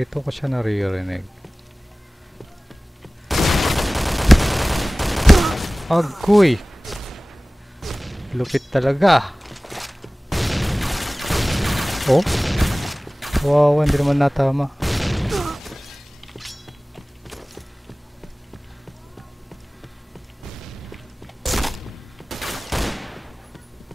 Dito ko siya naririnig. Agoy! Lupit talaga. Oh? Wow, hindi naman natama.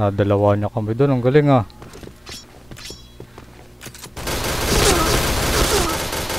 Nadalawa niya kami doon. Ang galing ah.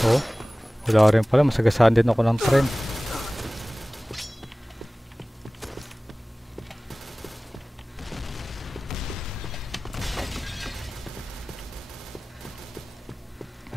Oh. Wala rin pala. Masagasaan din ako ng tren.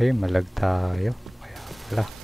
Ay, malag tayo. Kaya pala.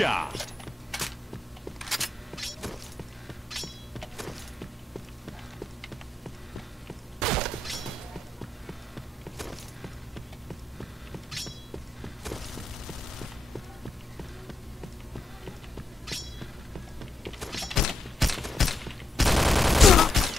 Headshot.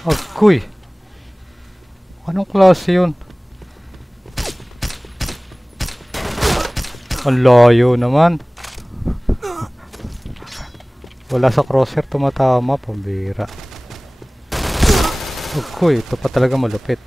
Agoy! Anong klase yun? Ang layo naman. Wala sa crosshair tumatama, pambira. Agoy, ito pa talaga malupit.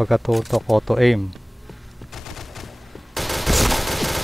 Pagkatutok, auto aim.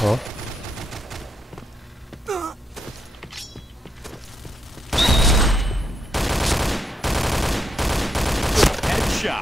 Oh.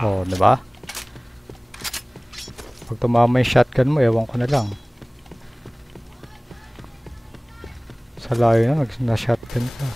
Oh, di ba? Pag tumama yung shotgun mo, ewan ko na lang. Sa layo na, nag na shotgun ka.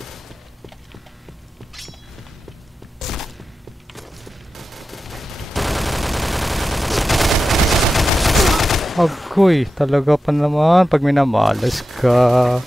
Agoy, talaga pa naman pag minamalas ka.